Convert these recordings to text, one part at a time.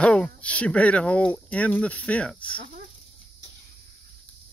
Oh, she made a hole in the fence. Uh-huh.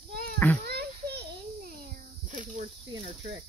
Yeah, why is she in there? Because we're seeing her trick.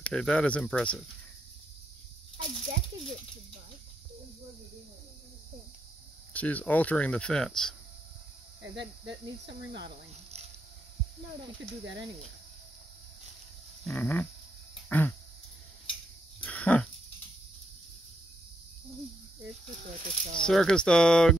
Okay, that is impressive. I guess it gets the bug. She's altering the fence. And that, that needs some remodeling. No, no. You could do that anywhere. Mm-hmm. huh. It's the circus dog.